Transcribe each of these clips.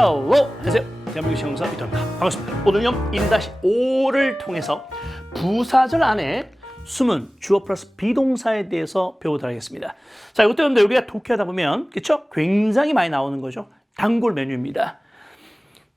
Hello! 안녕하세요. 대한민국 시험사 이토입니다. 반갑습니다. 오늘요 1-5를 통해서 부사절 안에 숨은 주어 플러스 비동사에 대해서 배우도록 하겠습니다. 자, 이것도 여러분들 우리가 독해하다 보면 그렇죠? 굉장히 많이 나오는 거죠. 단골 메뉴입니다.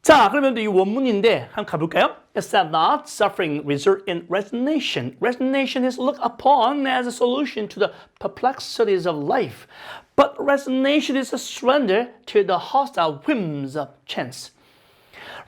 자, 그러면 이 원문인데 한번 가볼까요? Is that not suffering result in resignation? Resignation is looked upon as a solution to the perplexities of life. But resignation is a surrender to the hostile whims of chance.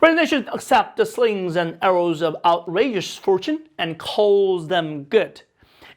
Resignation accepts the slings and arrows of outrageous fortune and calls them good.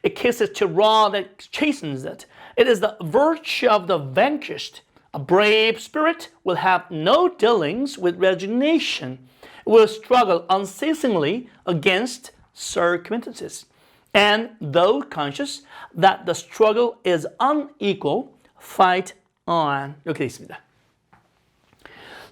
It kisses to rod that chastens it. It is the virtue of the vanquished. A brave spirit will have no dealings with resignation. It will struggle unceasingly against circumstances. And though conscious that the struggle is unequal, fight on. 이렇게 되어 있습니다.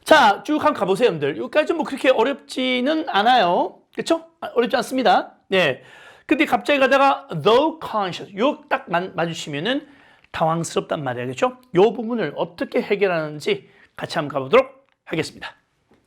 자, 쭉 한번 가보세요, 여러분들. 여기까지 뭐 그렇게 어렵지는 않아요. 그렇죠? 어렵지 않습니다. 네. 근데 갑자기 가다가 though conscious 요 딱 맞으시면은 당황스럽단 말이에요. 그렇죠? 요 부분을 어떻게 해결하는지 같이 한번 가보도록 하겠습니다.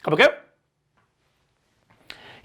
가볼까요?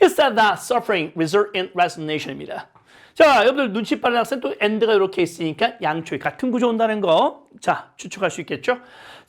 It said that suffering result in resignation입니다. 자, 여러분들 눈치 빠른 학생 또 end가 이렇게 있으니까 양쪽이 같은 구조 온다는 거. 자, 추측할 수 있겠죠?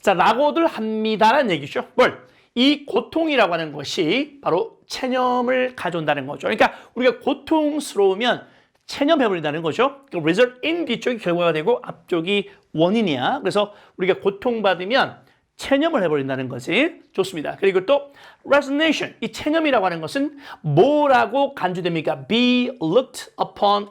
자, 라고들 합니다라는 얘기죠. 뭘? 이 고통이라고 하는 것이 바로 체념을 가져온다는 거죠. 그러니까 우리가 고통스러우면 체념해 버린다는 거죠. 그러니까 result in 뒤쪽이 결과가 되고 앞쪽이 원인이야. 그래서 우리가 고통받으면 체념을 해버린다는 거지. 좋습니다. 그리고 또 resignation. 이 체념이라고 하는 것은 뭐라고 간주됩니까? be looked upon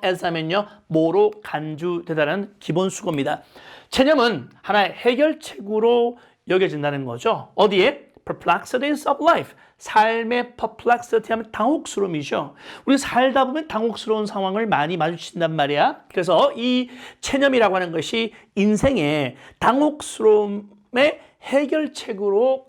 as 하면요. 뭐로 간주되다는 기본 수고입니다. 체념은 하나의 해결책으로 여겨진다는 거죠. 어디에? Perplexities of life. 삶의 perplexity 하면 당혹스러움이죠. 우리 살다 보면 당혹스러운 상황을 많이 마주친단 말이야. 그래서 이 체념이라고 하는 것이 인생의 당혹스러움의 해결책으로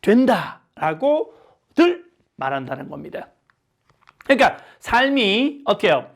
간주된다라고 늘 말한다는 겁니다. 그러니까 삶이 어때요?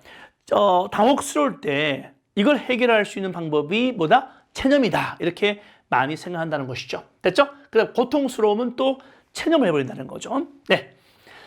어, 당혹스러울 때 이걸 해결할 수 있는 방법이 뭐다? 체념이다. 이렇게 많이 생각한다는 것이죠. 됐죠? 그다음 고통스러움은 또 체념을 해버린다는 거죠. 네.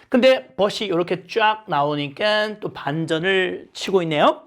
근데 벗이 이렇게 쫙 나오니까 또 반전을 치고 있네요.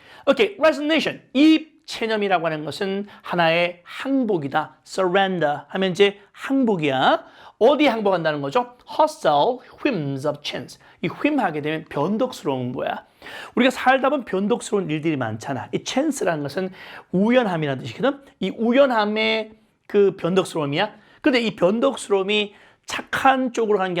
오케이, resignation. 이 체념이라고 하는 것은 하나의 항복이다. surrender 하면 이제 항복이야. 어디 항복한다는 거죠? hostile whims of chance. 이 whim하게 되면 변덕스러운 거야. 우리가 살다 보면 변덕스러운 일들이 많잖아. 이 chance라는 것은 우연함이라는 뜻이거든. 이 우연함의 그 변덕스러움이야. 근데 이 변덕스러움이 착한 쪽으로 간게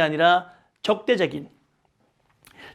아니라 적대적인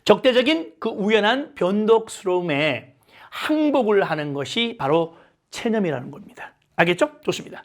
적대적인 그 우연한 변덕스러움에 항복을 하는 것이 바로 체념이라는 겁니다. 알겠죠? 좋습니다.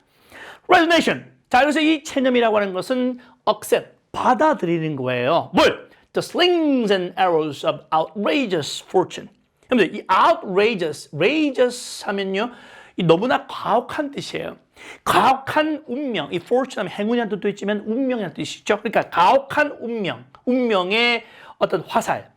resignation. 자, 그래서 이 체념이라고 하는 것은 accept, 받아들이는 거예요. 뭘? The slings and arrows of outrageous fortune. 여러분들, 이 outrageous, outrageous 하면요, 이 너무나 가혹한 뜻이에요. 가혹한 운명, 이 fortune 행운이라는 뜻도 있지만 운명이라는 뜻이 있죠. 그러니까 가혹한 운명, 운명의 어떤 화살,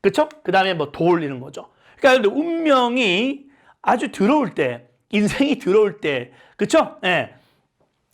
그렇죠? 그 다음에 뭐 돌리는 거죠. 그러니까 운명이 아주 들어올 때, 인생이 들어올 때, 그렇죠? 예.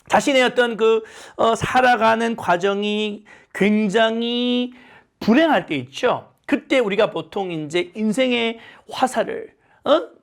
자신의 어떤 그 어, 살아가는 과정이 굉장히 불행할 때 있죠. 그때 우리가 보통 이제 인생의 화살을 어?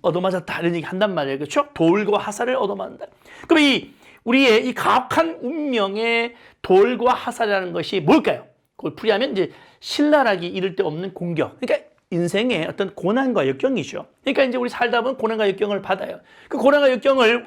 얻어맞았다 이런 얘기 한단 말이에요. 그렇죠? 돌과 화살을 얻어맞는다. 그럼 이 우리의 이 가혹한 운명의 돌과 화살이라는 것이 뭘까요? 그걸 풀이하면 이제 신랄하기 이를 데 없는 공격. 그러니까 인생의 어떤 고난과 역경이죠. 그러니까 이제 우리 살다 보면 고난과 역경을 받아요. 그 고난과 역경을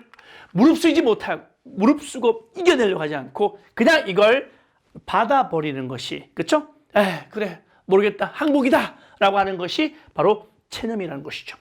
무릅쓰지 못하고 무릅쓰고 이겨내려고 하지 않고 그냥 이걸 받아버리는 것이 그렇죠? 에 그래 모르겠다 항복이다 라고 하는 것이 바로 체념이라는 것이죠.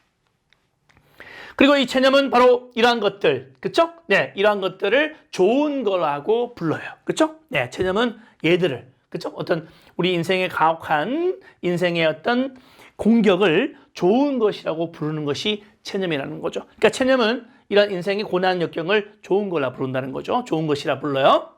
그리고 이 체념은 바로 이러한 것들, 그쵸? 네, 이러한 것들을 좋은 거라고 불러요. 그쵸? 네, 체념은 얘들을, 그쵸? 어떤 우리 인생의 가혹한 인생의 어떤 공격을 좋은 것이라고 부르는 것이 체념이라는 거죠. 그러니까 체념은 이런 인생의 고난 역경을 좋은 거라 부른다는 거죠. 좋은 것이라 불러요.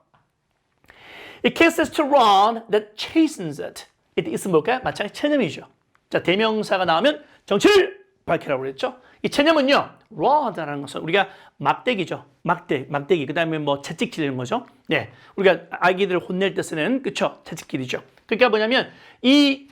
It kisses to run that chastens it. it is 뭘까요? 마찬가지 체념이죠. 자, 대명사가 나오면 정치를 밝히라고 그랬죠. 이 체념은요, raw하다는 것은 우리가 막대기죠. 막대, 막대기. 그 다음에 뭐 채찍질 이런 거죠. 네. 우리가 아기들을 혼낼 때 쓰는, 그쵸. 채찍질이죠. 그러니까 뭐냐면 이,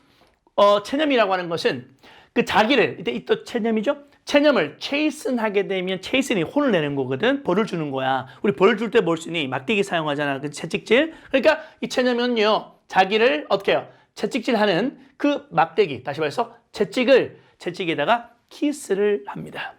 어, 체념이라고 하는 것은 그 자기를, 이때 이또 체념이죠. 체념을 체이슨 하게 되면 체이슨이 혼을 내는 거거든. 벌을 주는 거야. 우리 벌 줄 때 뭘 쓰니? 막대기 사용하잖아. 그 채찍질. 그러니까 이 체념은요, 자기를 어떻게 해요? 채찍질 하는 그 막대기. 다시 말해서 채찍을 채찍에다가 키스를 합니다.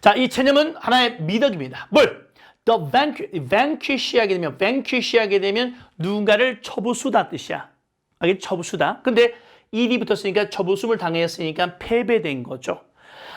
자, 이 체념은 하나의 미덕입니다. 뭘? The vanquish, vanquish 하게 되면, vanquish 하게 되면 누군가를 처부수다 뜻이야. 알겠지? 처부수다. 근데 일이 붙었으니까 처부숨을 당했으니까 패배된 거죠.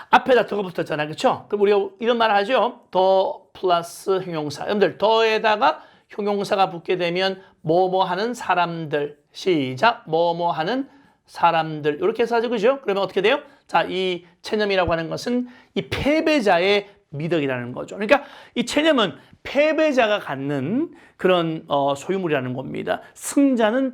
앞에다 더가 붙었잖아. 그쵸? 그럼 우리가 이런 말 하죠. 더 플러스 형용사. 여러분들, 더에다가 형용사가 붙게 되면 뭐뭐 하는 사람들. 시작. 뭐뭐 하는 사람들. 이렇게 해서 하죠. 그죠? 그러면 어떻게 돼요? 자, 이 체념이라고 하는 것은 이 패배자의 미덕이라는 거죠. 그러니까 이 체념은 패배자가 갖는 그런 어, 소유물이라는 겁니다. 승자는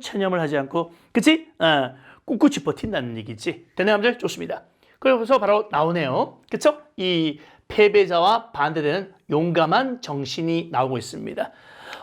체념을 하지 않고, 그치? 어, 꿋꿋이 버틴다는 얘기지. 되나요, 여러분들? 좋습니다. 그래서 바로 나오네요. 그쵸? 이 패배자와 반대되는 용감한 정신이 나오고 있습니다.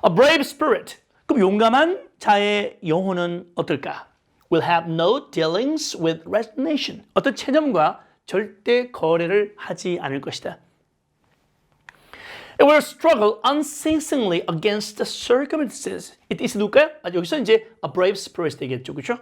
A brave spirit. 그럼 용감한 자의 영혼은 어떨까? Will have no dealings with resignation. 어떤 체념과 절대 거래를 하지 않을 것이다. It will struggle unceasingly against the circumstances. Is 누굴까요? 아, 여기서 이제 a brave spirit 되겠죠, 그렇죠?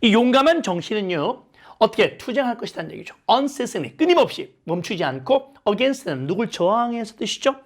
이 용감한 정신은요, 어떻게 투쟁할 것이라는 얘기죠. unceasingly, 끊임없이 멈추지 않고 against는 누굴 저항해서 뜻이죠.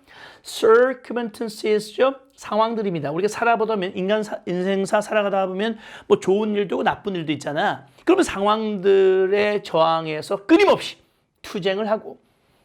circumstances죠. 상황들입니다. 우리가 살아보다 보면 인간 사, 인생사 살아가다 보면 뭐 좋은 일도 있고 나쁜 일도 있잖아. 그러면 상황들에 저항해서 끊임없이 투쟁을 하고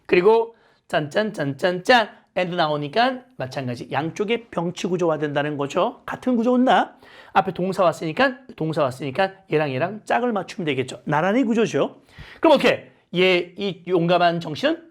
그리고 짠짠짠짠짠 엔드 나오니까 마찬가지 양쪽의 병치 구조화 된다는 거죠. 같은 구조 온다. 앞에 동사 왔으니까 동사 왔으니까 얘랑 얘랑 짝을 맞추면 되겠죠. 나란히 구조죠. 그럼 어떻게 얘이 용감한 정신은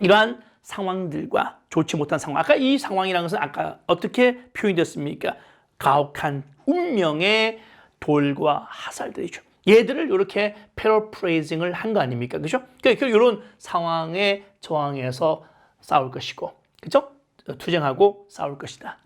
이러한 상황들과 좋지 못한 상황. 아까 이 상황이라는 것은 아까 어떻게 표현됐습니까? 가혹한 운명의 돌과 하살들이죠. 얘들을 이렇게 패러프레이징을 한 거 아닙니까? 그죠? 그러니까 이런 상황에 저항해서 싸울 것이고, 그죠? 투쟁하고 싸울 것이다.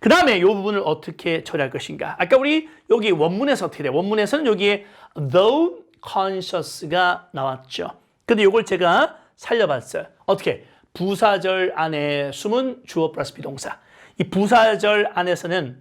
그 다음에 이 부분을 어떻게 처리할 것인가? 아까 우리 여기 원문에서 어떻게 돼? 원문에서는 여기에 though conscious가 나왔죠. 근데 이걸 제가 살려봤어요. 어떻게? 부사절 안에 숨은 주어 플러스 비동사. 이 부사절 안에서는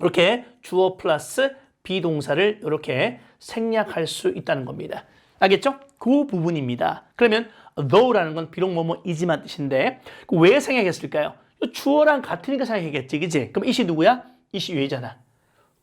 이렇게 주어 플러스 비동사를 이렇게 생략할 수 있다는 겁니다. 알겠죠? 그 부분입니다. 그러면 though라는 건 비록 뭐뭐이지만 뜻인데 왜 생략했을까요? 주어랑 같으니까 생각했겠지, 그지? 그럼 이시 누구야? 이시 얘잖아.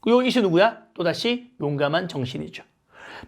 요 이시 누구야? 또다시 용감한 정신이죠.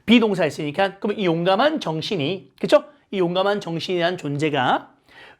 비동사 있으니까, 그럼 이 용감한 정신이, 그쵸? 이 용감한 정신이란 존재가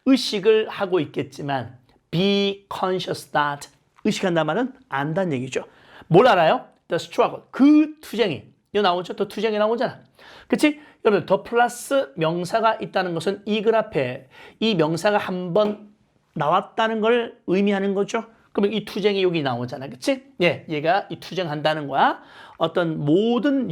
의식을 하고 있겠지만, be conscious that. 의식한다 말은 안다는 얘기죠. 뭘 알아요? The struggle. 그 투쟁이. 이거 나오죠? 더 투쟁이 나오잖아. 그치? 여러분, 더 플러스 명사가 있다는 것은 이 그래프에 이 명사가 한 번 나왔다는 걸 의미하는 거죠. 그러면 이 투쟁이 여기 나오잖아. 그치? 예, 얘가 이 투쟁한다는 거야. 어떤 모든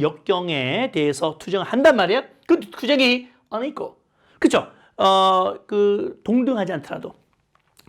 역경에 대해서 투쟁한단 말이야. 그 투쟁이 안에 있고. 그쵸? 어, 그, 동등하지 않더라도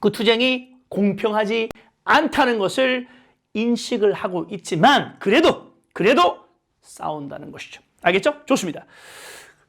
그 투쟁이 공평하지 않다는 것을 인식을 하고 있지만, 그래도, 그래도 싸운다는 것이죠. 알겠죠? 좋습니다.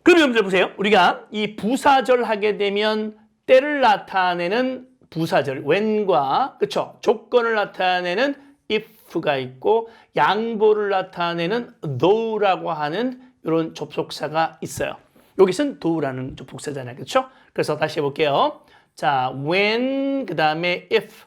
그럼 여러분들 보세요. 우리가 이 부사절 하게 되면 때를 나타내는 부사절 when과 그쵸 조건을 나타내는 if가 있고 양보를 나타내는 though라고 하는 이런 접속사가 있어요. 여기서는 do라는 접속사잖아요. 그렇죠? 그래서 다시 해볼게요. 자, when 그 다음에 if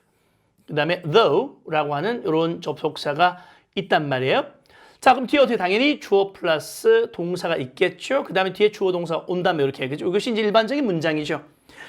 그 다음에 though라고 하는 이런 접속사가 있단 말이에요. 자, 그럼 뒤에 어떻게 당연히 주어 플러스 동사가 있겠죠. 그 다음에 뒤에 주어 동사 온다면 이렇게 하겠죠. 이것이 이제 일반적인 문장이죠.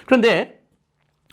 그런데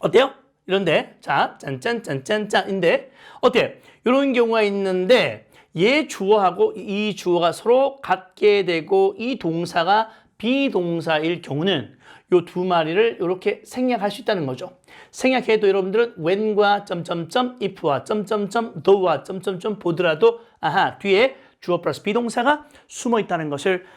어때요? 이런데 자 짠짠짠짠짠인데 어때? 이런 경우가 있는데 얘 주어하고 이 주어가 서로 같게 되고 이 동사가 비동사일 경우는 요 두 마리를 이렇게 생략할 수 있다는 거죠. 생략해도 여러분들은 when과 점점점 if와 점점점 though와 점점점 보더라도 아하 뒤에 주어 플러스 비동사가 숨어 있다는 것을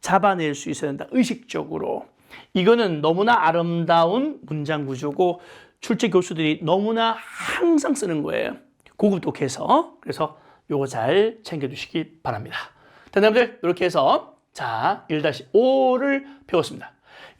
잡아낼 수 있어야 된다. 의식적으로. 이거는 너무나 아름다운 문장 구조고 출제 교수들이 너무나 항상 쓰는 거예요. 고급 독해서. 그래서 요거 잘 챙겨주시기 바랍니다. 자, 여러분들 이렇게 해서 자 1-5를 배웠습니다.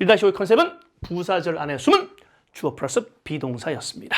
1-5의 컨셉은 부사절 안에 숨은 주어 플러스 비동사였습니다.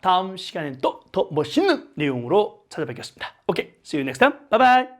자, 다음 시간엔 또 더 멋있는 내용으로 찾아뵙겠습니다. 오케이, see you next time. Bye bye.